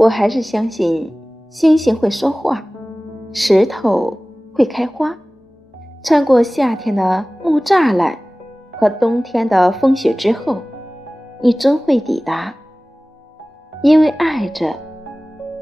我还是相信星星会说话石头会开花。穿过夏天的木栅栏和冬天的风雪之后你终会抵达。因为爱着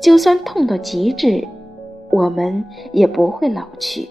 就算痛到极致我们也不会老去。